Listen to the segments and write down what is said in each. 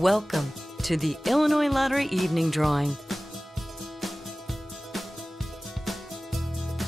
Welcome to the Illinois Lottery Evening Drawing.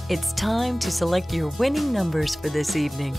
It's time to select your winning numbers for this evening.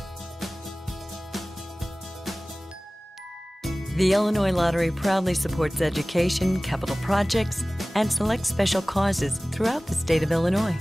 The Illinois Lottery proudly supports education, capital projects, and selects special causes throughout the state of Illinois.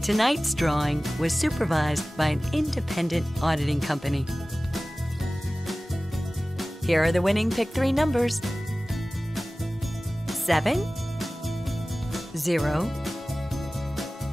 Tonight's drawing was supervised by an independent auditing company. Here are the winning pick three numbers. 7, 0,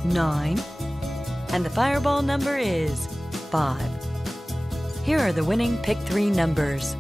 9, and the fireball number is 5. Here are the winning pick three numbers.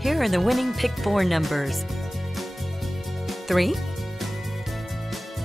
Here are the winning pick four numbers. 3,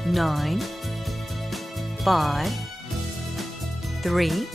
9, 5, 3,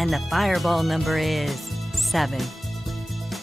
and the fireball number is 7.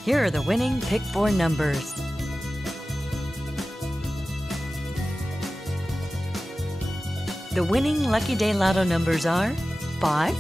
Here are the winning pick four numbers. The winning Lucky Day Lotto numbers are 5,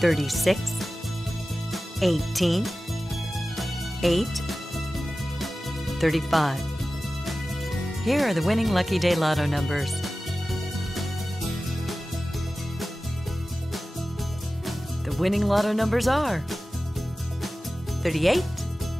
36, 18, 8, 35. Here are the winning Lucky Day Lotto numbers. Winning lotto numbers are 38,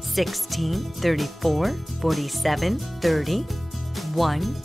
16, 34, 47, 30, 1.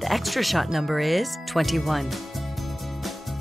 The extra shot number is 21.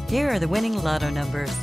Here are the winning lotto numbers.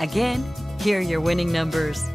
Again, here are your winning numbers.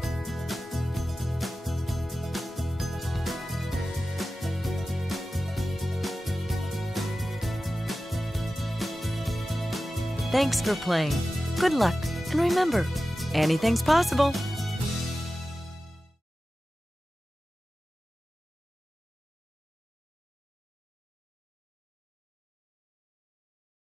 Thanks for playing. Good luck, and remember, anything's possible.